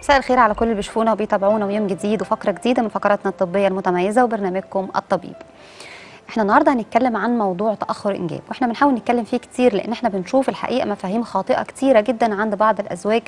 مساء الخير على كل اللي بيشوفونا وبيتابعونا ويوم جديد وفقرة جديدة من فقراتنا الطبية المتميزة وبرنامجكم الطبيب. إحنا النهارده هنتكلم عن موضوع تأخر الانجاب وإحنا بنحاول نتكلم فيه كتير لأن إحنا بنشوف الحقيقة مفاهيم خاطئة كتيرة جدا عند بعض الأزواج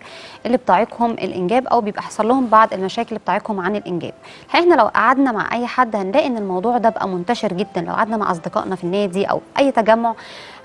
اللي بتعيقهم الإنجاب أو بيبقى حصل لهم بعض المشاكل اللي بتعيقهم عن الإنجاب. إحنا لو قعدنا مع أي حد هنلاقي إن الموضوع ده بقى منتشر جدا لو قعدنا مع أصدقائنا في النادي أو أي تجمع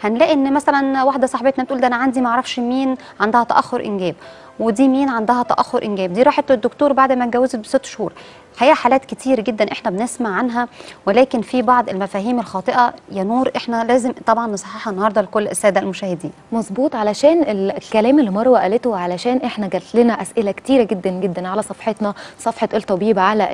هنلاقي إن مثلا واحدة صاحبتنا تقول ده أنا عندي معرفش مين عندها تأخر إنجاب ودي مين عندها تأخر إنجاب؟ دي راحت للدكتور بعد ما اتجوزت بست شهور. الحقيقة حالات كتير جدا إحنا بنسمع عنها ولكن في بعض المفاهيم الخاطئة يا نور إحنا لازم طبعا نصححها النهارده لكل السادة المشاهدين. مظبوط علشان ال- الكلام اللي مروة قالته علشان إحنا جات لنا أسئلة كتيرة جدا جدا على صفحتنا صفحة الطبيب على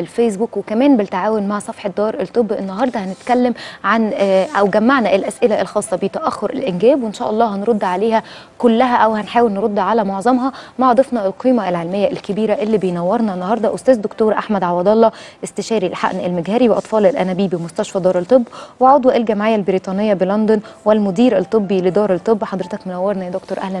الفيسبوك وكمان بالتعاون مع صفحة دار الطب. النهارده هنتكلم عن آه، أو جمعنا الأسئلة الخاصة بتاخر الإنجاب وإن شاء الله هنرد عليها كلها أو هنحاول نرد على معظمها مع ضيفنا القيمة العلمية الكبيرة اللي بينورنا النهارده أستاذ دكتور أحمد عوض الله استشاري الحقن المجهري وأطفال الأنابيب بمستشفى دار الطب وعضو الجمعية البريطانية بلندن والمدير الطبي لدار الطب. حضرتك منورنا يا دكتور أهلا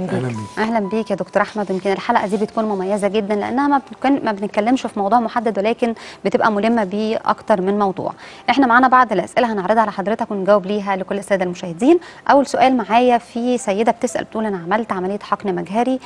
بيك. أهلا بيك. يا دكتور أحمد. يمكن الحلقة دي بتكون مميزة جدا لأنها ما بنتكلم ما بنتكلمش في موضوع محدد ولكن بتبقى ملمة بيه أكتر من موضوع. إحنا معانا بعض الأسئلة هنعرضها على حضرتك ونجاوب ليها لكل السادة المشاهدين أول سؤال معايا في سيدة بتسأل بتقول أنا عملت عملية حقن مجهري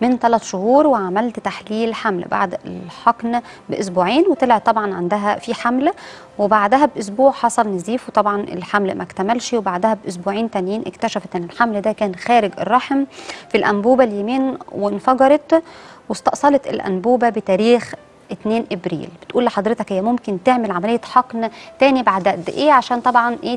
من ثلاث شهور وعملت تحليل حمل. بعد الحقن بأسبوعين وطلع طبعا عندها في حمل. وبعدها بأسبوع حصل نزيف وطبعا الحمل ما اكتملش. وبعدها بأسبوعين تانيين اكتشفت إن الحمل ده كان خارج الرحم في الأنبوبة اليمين وانفجرت واستأصلت الأنبوبة بتاريخ 2 إبريل. بتقول لحضرتك هي ممكن تعمل عملية حقن تاني بعد قد إيه؟ عشان طبعا إيه؟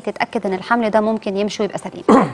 تتأكد إن الحمل ده ممكن يمشي ويبقى سليم.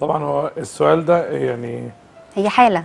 طبعا هو السؤال ده يعني هي حالة.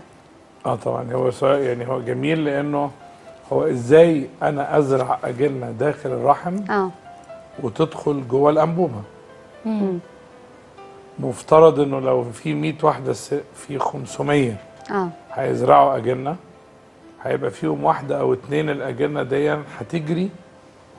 آه طبعا هو سؤال يعني هو جميل لأنه هو إزاي أنا أزرع اجنه داخل الرحم آه. وتدخل جوه الأنبوبة؟ مفترض إنه لو في 100 واحدة في 500 آه. هيزرعوا اجنه هيبقى فيهم واحدة أو اتنين الأجنة دي هتجري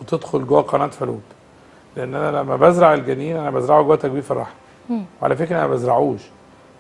وتدخل جوه قناة فالوب لأن أنا لما بزرع الجنين أنا بزرعه جوه تجويف الرحم. وعلى فكرة أنا ما بزرعوش.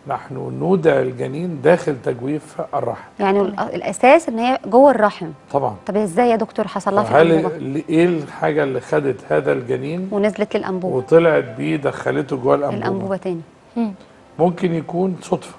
نحن نودع الجنين داخل تجويف الرحم. يعني ال- الأساس إن هي جوه الرحم. طبعا. طب إزاي يا دكتور؟ حصل لها في هل إيه الحاجة اللي خدت هذا الجنين ونزلت للأنبوبة. وطلعت بيه دخلته جوه الأنبوبة, الأنبوبة تاني. ممكن يكون صدفة.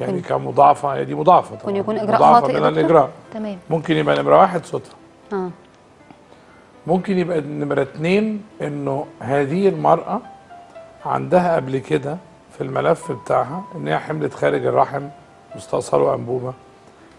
يعني ممكن كمضاعفه هي دي مضاعفه طبعا. يكون إجراء مضاعفة خاطئ يا من؟ الإجراء. تمام. ممكن يبقى نمرة واحد صدفه آه. ممكن يبقى نمرة اتنين إنه هذه المرأة عندها قبل كده في الملف بتاعها إن هي حملت خارج الرحم واستأصلوا أنبوبة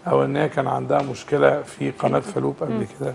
أو إن هي كان عندها مشكلة في قناة فالوب قبل كده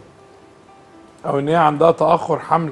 أو إن هي عندها تأخر حمل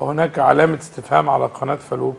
وهناك علامة استفهام على قناة فالوب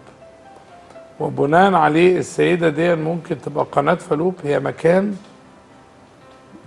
وبناء عليه السيدة دي ممكن تبقى قناة فالوب. هي مكان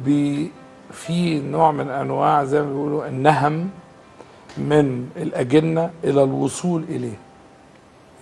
بي في نوع من أنواع زي ما بيقولوا النهم من الأجنة إلى الوصول إليه.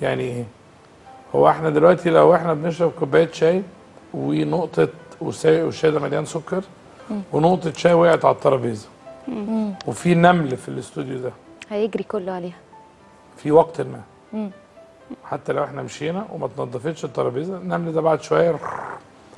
يعني إيه؟ هو إحنا دلوقتي لو إحنا بنشرب كوباية شاي ونقطة وسا- والشاي ده مليان سكر ونقطة شاي وقعت على الترابيزة. وفي نمل في الاستوديو ده. هيجري كله عليها. في وقت ما. حتى لو إحنا مشينا وما تنضفتش الترابيزة النمل ده بعد شوية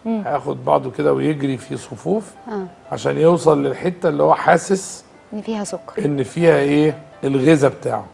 هياخد بعضه كده ويجري في صفوف آه. عشان يوصل للحتة اللي هو حاسس إن فيها سكر. إن فيها إيه؟ الغذاء بتاعه.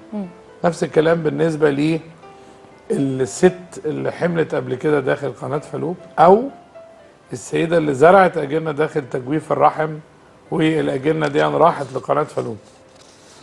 نفس الكلام بالنسبة لي الست اللي حملت قبل كده داخل قناة فالوب أو السيدة اللي زرعت اجنه داخل تجويف الرحم والاجنه دي راحت لقناة فالوب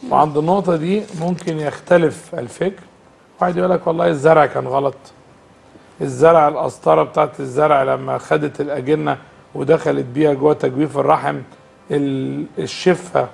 وعند النقطة دي ممكن يختلف الفكر واحد يقول لك والله الزرع كان غلط. الزرع القسطره بتاعت الزرع لما خدت الأجنة ودخلت بيها جوه تجويف الرحم ال- الشفة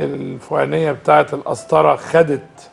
الفوقانية بتاعت القسطره خدت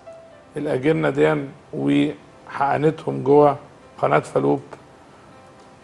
الأجنة دي وحقنتهم جوه قناة فالوب.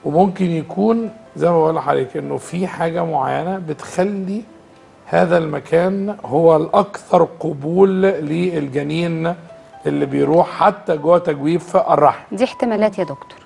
وممكن يكون زي ما بقول لحضرتك إنه في حاجة معينة بتخلي هذا المكان هو الأكثر قبول للجنين اللي بيروح حتى جوه تجويف الرحم. دي احتمالات يا دكتور.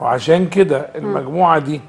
وعشان كده المجموعة دي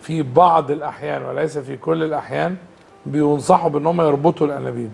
في بعض الأحيان وليس في كل الأحيان بينصحوا بإن هم يربطوا الأنابيب.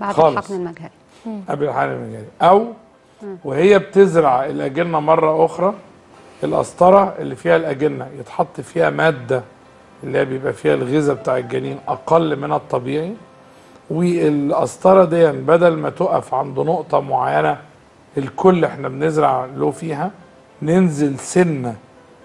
بعد خالص. الحقن المجهري. قبل الحقن المجاري أو وهي بتزرع الأجنة مرة أخرى القسطره اللي فيها الأجنة يتحط فيها مادة اللي هي بيبقى فيها الغذاء بتاع الجنين أقل من الطبيعي. والقسطرة دي بدل ما تقف عند نقطة معينة الكل إحنا بنزرع له فيها ننزل سنة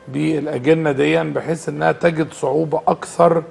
بالاجنه دي بحيث إنها تجد صعوبة أكثر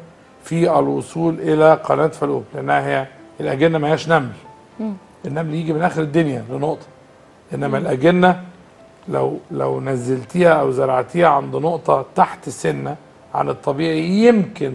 في الوصول إلى قناة فالوب لأنها هي الأجنة ما هياش نمل. النمل يجي من آخر الدنيا لنقطة. إنما الأجنة لو لو نزلتيها أو زرعتيها عند نقطة تحت سنة عن الطبيعي يمكن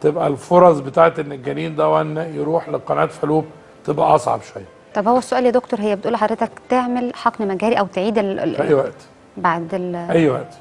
تبقى الفرص بتاعت إن الجنين ده يروح لقناة فالوب تبقى أصعب شوية. طب هو السؤال يا دكتور هي بتقول لحضرتك تعمل حقن مجاري أو تعيد ال... ال- في أي وقت. بعد ال... أي وقت.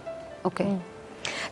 أوكي.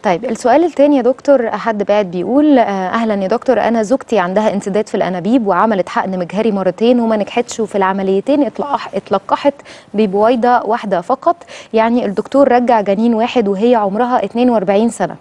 طيب السؤال الثاني يا دكتور حد بعد بيقول آه، أهلا يا دكتور أنا زوجتي عندها انسداد في الأنابيب وعملت حقن مجهري مرتين وما نجحتش وفي العمليتين اتلقح اتلقحت ببويضة واحدة فقط. يعني الدكتور رجع جنين واحد وهي عمرها 42 سنة.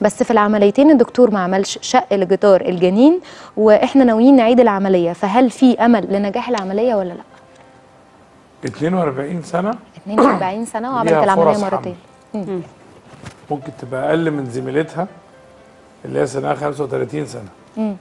بس في العمليتين الدكتور ما عملش شق لجدار الجنين وإحنا ناويين نعيد العملية. فهل في أمل لنجاح العملية ولا لأ؟ 42 سنة؟ 42 سنة وعملت العملية مرتين. ممكن تبقى أقل من زميلتها اللي هي سنها 35 سنة. مم.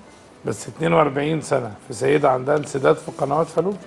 بس 42 سنة. في سيدة عندها انسداد في قنوات فالوب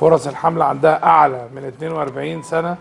فرص الحمل عندها أعلى من 42 سنة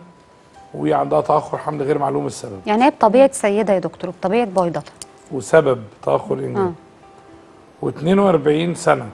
وهي عندها تأخر حمل غير معلوم السبب. يعني هي بطبيعة سيدة يا دكتور بطبيعة بويضتها وسبب تأخر الانجاب و42 سنة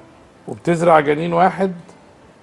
وبتزرع جنين واحد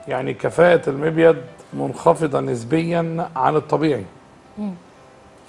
يعني كفاءة المبيض منخفضة نسبيا عن الطبيعي.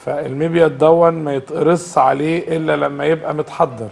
فالمبيض دون ما يتقرص عليه إلا لما يبقى متحضر.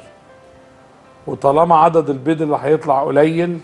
وطالما عدد البيض اللي هيطلع قليل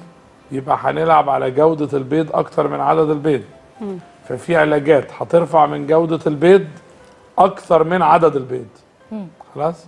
يبقى هنلعب على جودة البيض أكتر من عدد البيض. ففي علاجات هترفع من جودة البيض أكتر من عدد البيض. خلاص؟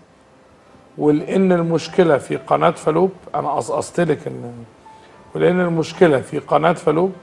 ولأن المشكلة في قناة فالوب أنا قصقصت لك إن ولأن المشكلة في قناة فالوب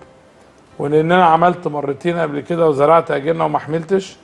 ولأن أنا عملت مرتين قبل كده وزرعت أجنة وما حملتش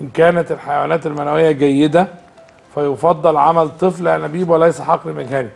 إن كانت الحيوانات المنوية جيدة فيفضل عمل طفل أنابيب وليس حقل مجهري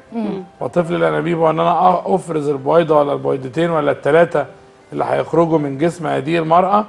وطفل الأنابيب وأن أنا أفرز البويضة ولا البويضتين ولا الثلاثة اللي هيخرجوا من جسم هذه المرأة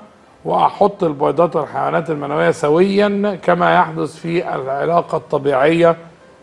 وأحط البويضات والحيوانات المنوية سويا كما يحدث في العلاقة الطبيعية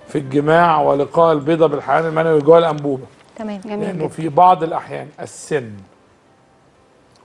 في الجماع ولقاء البيضة بالحيوان المنوي جوه الأنبوبة. تمام. جميل لأنه في بعض الأحيان السن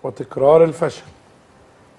وتكرار الفشل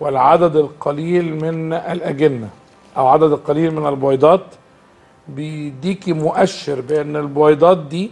والعدد القليل من الأجنة أو عدد القليل من البويضات بيديكي مؤشر بأن البويضات دي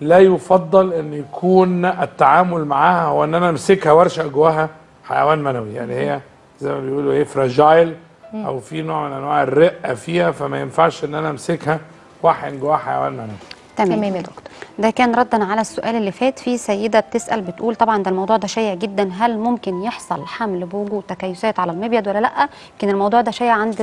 لا يفضل أن يكون التعامل معاها هو أن أنا أمسكها وأرشق جواها حيوان منوي. يعني هي زي ما بيقولوا إيه فراجايل أو في نوع من أنواع الرقة فيها فما ينفعش أن أنا أمسكها وأحقن جواها حيوان منوي. تمام. تمام يا دكتور. ده كان ردا على السؤال اللي فات. في سيدة بتسأل بتقول طبعا ده الموضوع ده شائع جدا. هل ممكن يحصل حمل بوجود تكيسات على المبيض ولا لأ؟ يمكن الموضوع ده شائع عند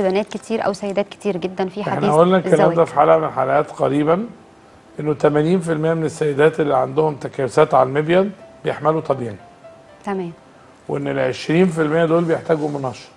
بنات كتير أو سيدات كتير جدا في حديث إحنا قلنا الكلام ده في حلقة من الحلقات قريبا إنه 80% من السيدات اللي عندهم تكيسات على المبيض بيحملوا طبيعي. تمام. وإن ال 20% دول بيحتاجوا منشط.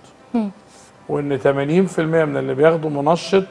وإن 80% من اللي بياخدوا منشط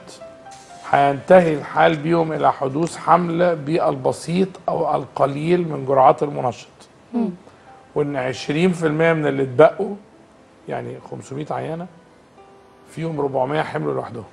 هينتهي الحال بيهم إلى حدوث حمل بالبسيط أو القليل من جرعات المنشط. وإن 20% من اللي اتبقوا يعني 500 عيانة فيهم 400 حملوا لوحدهم.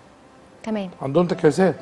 تمام. عندهم تكيسات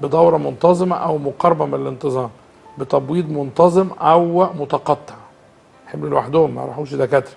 بدورة منتظمة أو مقاربة من الانتظام بتبويض منتظم أو متقطع. حملوا لوحدهم ما راحوش دكاترة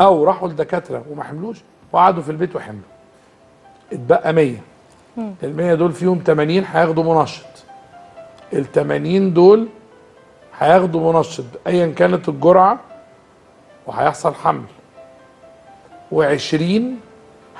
أو راحوا لدكاترة وما حملوش وقعدوا في البيت وحملوا. اتبقى 100 ال 100 دول فيهم 80 هياخدوا منشط. ال 80 دول هياخدوا منشط ايا كانت الجرعة وهيحصل حمل. و20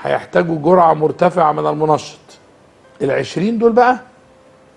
هيحتاجوا جرعة مرتفعة من المنشط. ال 20 دول بقى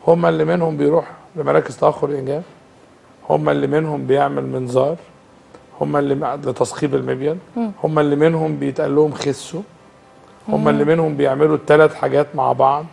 هم اللي منهم بيروح لمراكز تأخر الإنجاب هم اللي منهم بيعمل منظار هم اللي لتثقيب المبيض هم اللي منهم بيتقال لهم خسوا. هم اللي منهم بيعملوا الثلاث حاجات مع بعض.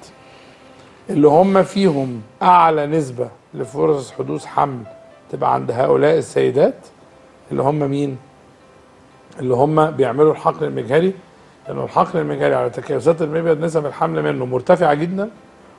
اللي هم فيهم أعلى نسبة لفرص حدوث حمل تبقى عند هؤلاء السيدات. اللي هم مين؟ اللي هم بيعملوا الحقن المجهري لأنه الحقن المجهري على تكيسات المبيض نسب الحمل منه مرتفعة جدا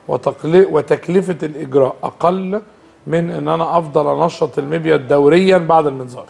وتكلفة الإجراء أقل من إن أنا أفضل أنشط المبيض دوريا بعد المنظار.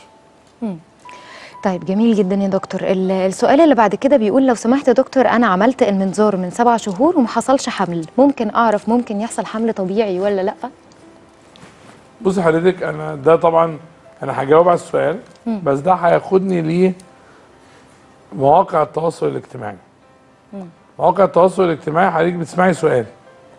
طيب جميل جدا يا دكتور. ال- السؤال اللي بعد كده بيقول لو سمحت يا دكتور أنا عملت المنظار من سبع شهور وما حصلش حمل. ممكن أعرف ممكن يحصل حمل طبيعي ولا لأ؟ بص حضرتك أنا ده طبعا أنا هجاوب على السؤال بس ده هياخدني ل مواقع التواصل الاجتماعي. مواقع التواصل الاجتماعي حضرتك بتسمعي سؤال.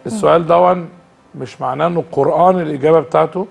السؤال دون مش معناه إنه القرآن الإجابة بتاعته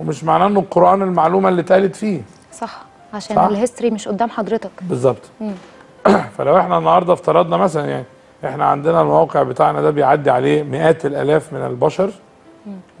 ومش معناه إنه القرآن المعلومة اللي اتقالت فيه. صح. عشان صح. الهيستوري مش قدام حضرتك. بالظبط. فلو إحنا النهارده افترضنا مثلا يعني إحنا عندنا الموقع بتاعنا ده بيعدي عليه مئات الالاف من البشر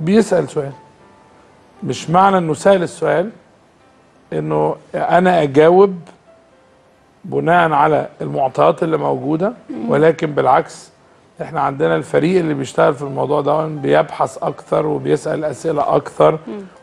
بيسأل سؤال. مش معنى انه سال السؤال انه أنا اجاوب بناء على المعطيات اللي موجودة ولكن بالعكس إحنا عندنا الفريق اللي بيشتغل في الموضوع ده بيبحث أكثر وبيسأل أسئلة أكثر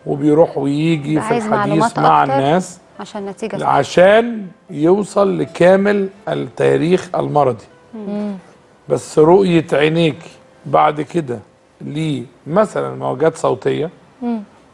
وبيروح ويجي في الحديث مع أكتر. الناس. عشان النتيجه صح. عشان يوصل لكامل التاريخ المرضي. بس رؤية عينيك بعد كده لمثلا موجات صوتية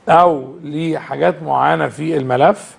أو لحاجات معينة في الملف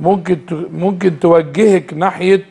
ممكن ت- ممكن توجهك ناحية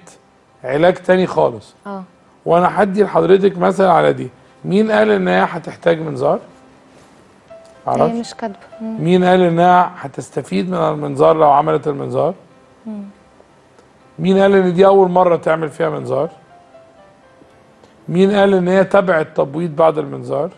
علاج تاني خالص. آه. وأنا هدي لحضرتك مثلا على دي. مين قال إن هي هتحتاج منظار؟ هي مش كاتبة. مم. مين قال إنها هتستفيد من المنظار لو عملت المنظار؟ مين قال إن دي أول مرة تعمل فيها منظار؟ مين قال إن هي تبعت تبويض بعد المنظار؟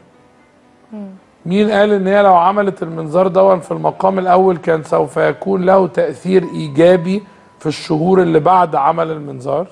مين قال إن هي لو عملت المنظار دون في المقام الأول كان سوف يكون له تأثير إيجابي في الشهور اللي بعد عمل المنظار؟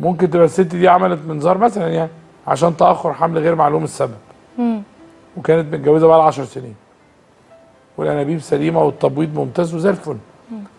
ممكن تبقى الست دي عملت منظار مثلا يعني عشان تأخر حمل غير معلوم السبب. وكانت متجوزة بقى لها 10 سنين. والأنابيب سليمة والتبويض ممتاز وزي الفل.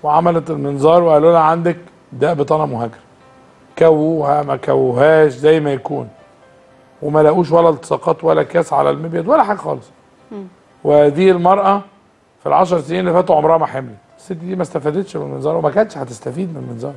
وعملت المنظار وقالوا لها عندك داء بطانة مهاجرة. كووها ما كووهاش زي ما يكون. وما لقوش ولا التصاقات ولا كاس على المبيض ولا حاجة خالص. وهذه المرأة في العشر سنين اللي فاتوا عمرها ما حملت. الست دي ما استفادتش من المنظار وما كانتش هتستفيد من المنظار.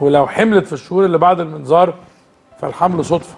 ولو حملت في الشهور اللي بعد المنظار فالحمل صدفة.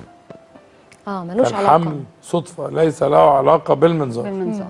آه ملوش علاقة. الحمل صدفة ليس له علاقة بالمنظار بالمنظار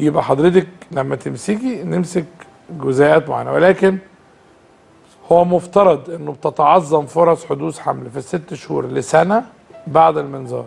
يبقى حضرتك لما تمسكي نمسك جزيئات معينة ولكن هو مفترض إنه بتتعظم فرص حدوث حمل في الست شهور لسنة بعد المنظار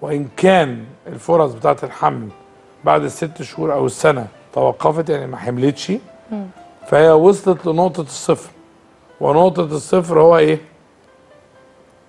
وإن كان الفرص بتاعت الحمل بعد الست شهور أو السنة توقفت يعني ما حملتش فهي وصلت لنقطة الصفر. ونقطة الصفر هو إيه؟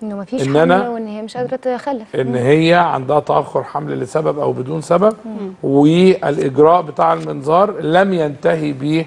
إنه مفيش إن حمل وإن هي مش قادرة تخلف. إن هي عندها تأخر حمل لسبب أو بدون سبب والإجراء بتاع المنظار لم ينتهي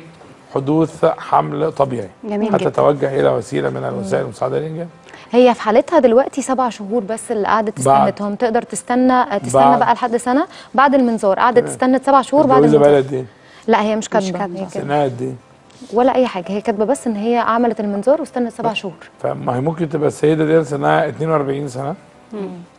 بحدوث حمل طبيعي. جميل جدا. هتتوجه إلى وسيلة من الوسائل المساعدة للانجاب هي في حالتها دلوقتي سبع شهور بس اللي قعدت. استنتهم تقدر تستنى تستنى. بقى لحد سنة؟ بعد المنظار. قعدت استنت سبع شهور بعد بقى المنظار؟ لا هي مش كاتبة. سنها قد إيه؟ ولا أي حاجة. هي كاتبة بس إن هي عملت المنظار واستنت سبع شهور. فما هي ممكن تبقى السيدة دي سنها 42 سنة.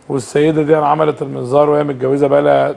والسيدة دي عملت المنظار وهي متجوزة بقى لها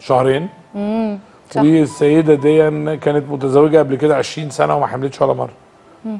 شهرين. امم والسيدة دي كانت متزوجة قبل كده 20 سنة وما حملتش ولا مرة.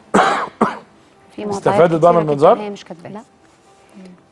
استفادت بقى من المنظار؟ هي مش كاتباها. لا.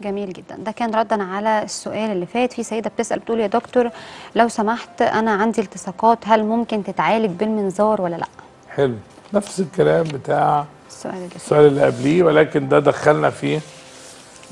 جميل جدا. ده كان ردا على السؤال اللي فات. في سيدة بتسأل بتقول يا دكتور لو سمحت أنا عندي التصاقات هل ممكن تتعالج بالمنظار ولا لا؟ حلو. نفس الكلام بتاع السؤال السؤال اللي قبليه ولكن ده دخلنا فيه.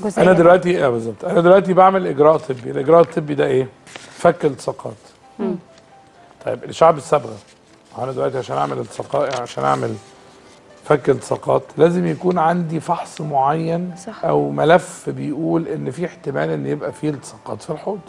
جزئية. أنا دلوقتي آه بالظبط. أنا دلوقتي بعمل إجراء طبي. الإجراء الطبي ده إيه؟ فك التصاقات طيب الاشعاع بالصبغه أنا دلوقتي عشان أعمل التصاقات عشان أعمل فك التصاقات لازم يكون عندي فحص معين صح. أو ملف بيقول إن في احتمال إن يبقى فيه التصاقات في الحوض.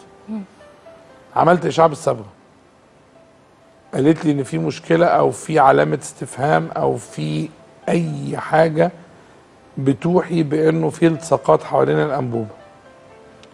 عملت اشعاع بالصبغه قالت لي إن في مشكلة أو في علامة استفهام أو في أي حاجة بتوحي بأنه في التصاقات حوالين الأنبوبة.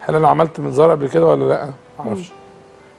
هل أنا عملت منظار قبل كده ولا لأ؟ معرفش.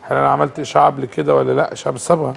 هل أنا عملت اشعاع قبل كده ولا لأ؟ اشعاع بالصبغه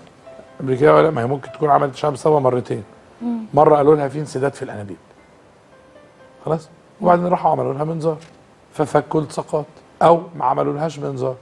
قبل كده ولا لأ؟ ما هي ممكن تكون عملت اشعاع بالصبغه مرتين. مرة قالوا لها في انسداد في الأنابيب. خلاص. وبعدين راحوا عملوا لها منظار. ففكوا التصاقات أو ما عملوا لهاش منظار.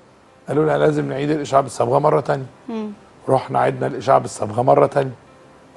قالوا لها لازم نعيد الاشعاع بالصبغة مرة تانية. رحنا عدنا الاشعاع بالصبغه مرة تانية.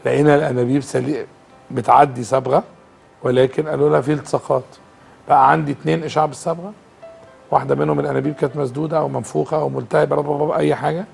لقينا الأنابيب سلي... بتعدي صبغة ولكن قالوا لها في التصاقات بقى عندي اتنين اشعاع بالصبغه واحدة منهم الأنابيب كانت مسدودة أو منفوخة أو ملتهبة أي حاجة.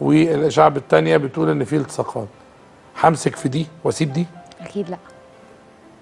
والاشعاع الثانية بتقول إن في التصاقات همسك في دي وأسيب دي؟ أكيد لأ.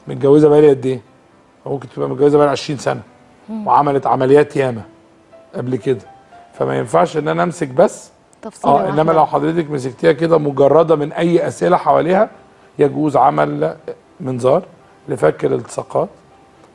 متجوزة بقالي قد إيه؟ ممكن تبقى متجوزة بقالي 20 سنة. وعملت عمليات ياما قبل كده. فما ينفعش إن أنا أمسك بس تفصيله آه إنما. لو حضرتك مسكتيها كده مجردة من أي أسئلة حواليها يجوز عمل منظار لفك الالتصاقات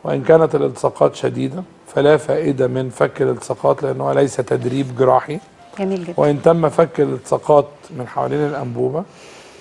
وإن كانت الالتصاقات شديدة فلا فائدة من فك الالتصاقات لأنه ليس تدريب جراحي. جميل جدا. وإن تم فك الالتصاقات من حوالين الأنبوبة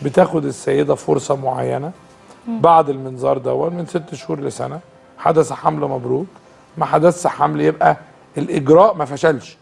بتاخد السيدة فرصة معينة بعد المنظار دون من ست شهور لسنة حدث حمل مبروك ما حدثش حمل يبقى الإجراء ما فشلش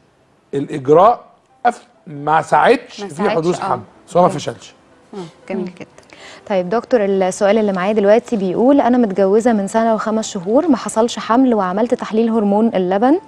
الإجراء أف... ما ساعدش في حدوث. حمل بس هو ما فشلش. جميل جدا. طيب دكتور السؤال اللي معايا دلوقتي بيقول أنا متجوزة من سنة وخمس شهور ما حصلش حمل وعملت تحليل هرمون اللبن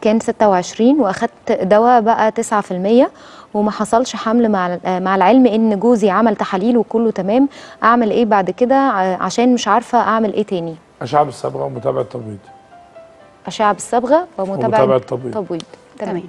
كان 26 وأخدت دواء بقى 9% وما حصلش حمل مع مع العلم إن جوزي عمل تحاليل وكله تمام أعمل إيه بعد كده؟ ع- عشان مش عارفة أعمل إيه تاني. أشعة بالصبغة ومتابعة تبويض أشعة بالصبغة ومتابعة ومتابعة تبويض. تبويض تمام.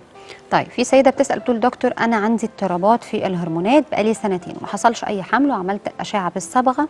طيب في سيدة بتسأل بتقول دكتور أنا عندي اضطرابات في الهرمونات بقالي سنتين وما حصلش أي حمل وعملت أشعة بالصبغة.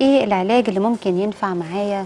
إيه العلاج اللي ممكن ينفع معايا؟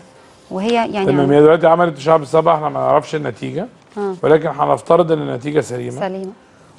وهي يعني تمام هي دلوقتي عملت أشعة بالصبغة إحنا ما نعرفش النتيجة آه. ولكن هنفترض إن النتيجة سليمة. سليمة.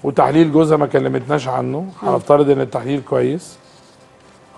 وتحليل جوزها ما كلمتناش عنه هنفترض إن التحليل كويس.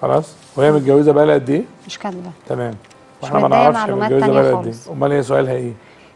خلاص؟ وهي متجوزة بقى لها قد إيه؟ مش كاتبة. تمام. وإحنا ما نعرفش متجوزة بقى لها قد. إيه. أمال هي سؤالها إيه؟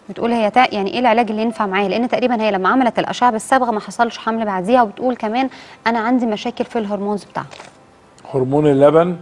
بتقول هي تا يعني إيه العلاج اللي ينفع معايا؟ لأن تقريبا هي لما عملت الأشعة بالصبغه ما حصلش حمل بعديها وبتقول كمان أنا عندي مشاكل في الهرمونز بتاعها. هرمون اللبن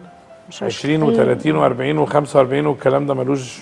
مش 20 و30 و40 و45 والكلام ده ملوش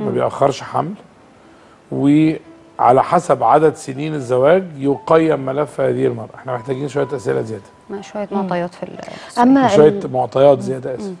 ما بيأخرش حمل. وعلى حسب عدد سنين الزواج يقيم ملف هذه المرأة. إحنا محتاجين شوية أسئلة زيادة. مع شوية معطيات في ال- أما شوية معطيات زيادة. اسف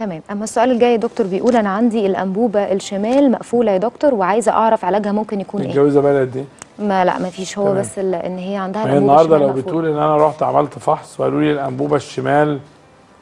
تمام. أما السؤال الجاي يا دكتور بيقول أنا عندي الأنبوبة الشمال مقفولة يا دكتور وعايزة أعرف علاجها ممكن يكون إيه. متجوزة بقى قد إيه؟ ما لا ما فيش. هو تمام. بس إن هي عندها الأنبوبة النهارده لو. بتقول إن أنا رحت عملت فحص وقالوا لي الأنبوبة الشمال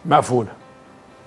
مقفولة.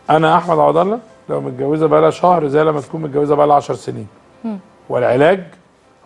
أنا أحمد عبد الله لو متجوزة بقى لها شهر زي لما تكون متجوزة بقى لها 10 سنين والعلاج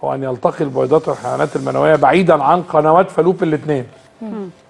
هو أن يلتقي البويضات والحيوانات المنوية بعيدا عن قنوات فالوب الاثنين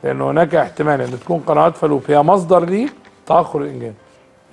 لأن هناك احتمال إن تكون قنوات فالوب هي مصدر ليه تاخر الانجاب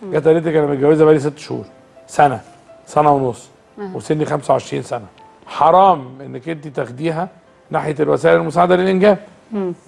جت قالت لك أنا متجوزة بقى لي ست شهور. سنة. سنة ونص. وسني 25 سنة. حرام إنك انت تاخديها ناحية الوسائل المساعدة للإنجاب.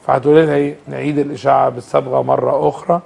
فهتقولي لها إيه؟ نعيد الاشعه بالصبغة مرة أخرى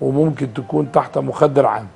وممكن تكون تحت مخدر عام.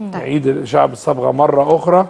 نعيد الاشعه بالصبغة مرة أخرى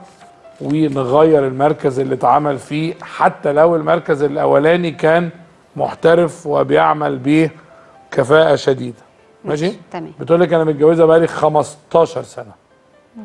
ونغير المركز اللي اتعمل فيه حتى لو المركز الأولاني كان محترف وبيعمل بكفاءه شديدة. ماشي؟ تمام. بتقول لك أنا متجوزة بقالي 15 سنة.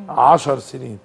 10 سنين.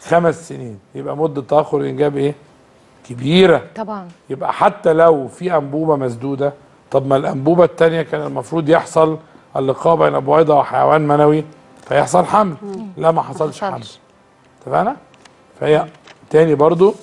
خمس سنين. يبقى مدة تأخر الإنجاب إيه؟ كبيرة. طبعا. يبقى حتى لو في أنبوبة مسدودة طب ما الأنبوبة الثانية كان المفروض يحصل اللقاء بين بويضه وحيوان منوي فيحصل حمل. لا ما حصلش حمل. اتفقنا؟ فهي تاني برضو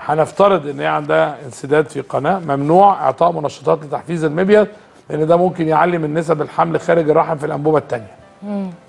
هنفترض إن هي عندها انسداد في قناة ممنوع إعطاء منشطات لتحفيز المبيض لأن ده ممكن يعلي من نسب الحمل خارج الرحم في الأنبوبة الثانية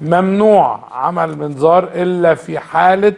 ممنوع عمل منظار إلا في حالة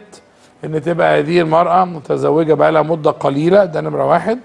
إن تبقى هذه المرأة متزوجة بقى لها مدة قليلة ده نمرة واحد.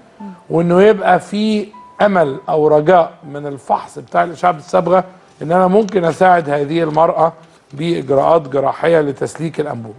وإنه يبقى في أمل أو رجاء من الفحص بتاع الاشعه بالصبغه إن أنا ممكن أساعد هذه المرأة بإجراءات جراحية لتسليك الانبوب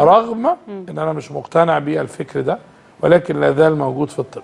رغم إن أنا مش مقتنع بالفكر ده ولكن لا زال موجود في الطب.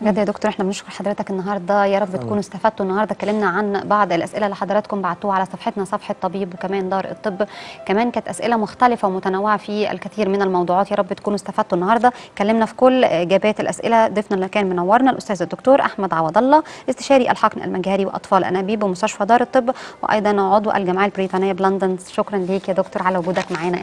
بجد يا دكتور إحنا بنشكر حضرتك النهارده. يا رب تكونوا استفدتوا النهارده. اتكلمنا عن بعض الأسئلة اللي حضراتكم بعتوها على صفحتنا صفحة طبيب وكمان دار الطب. كمان كانت أسئلة مختلفة ومتنوعة في الكثير من الموضوعات. يا رب تكونوا استفدتوا النهارده. اتكلمنا في كل إجابات الأسئلة. ضيفنا اللي كان منورنا الأستاذ الدكتور أحمد عوض الله استشاري الحقن المجهري وأطفال أنابيب بمستشفى دار الطب وأيضا عضو الجمعية البريطانية بلندن. شكرا ليك يا دكتور على وجودك معانا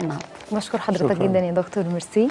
النهارده. بشكر حضرتك شكراً. جدا يا دكتور ميرسي.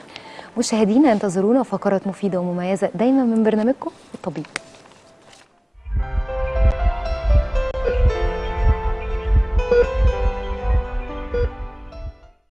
مشاهدينا انتظرونا فقرات مفيدة ومميزة دايما من برنامجكم الطبيب.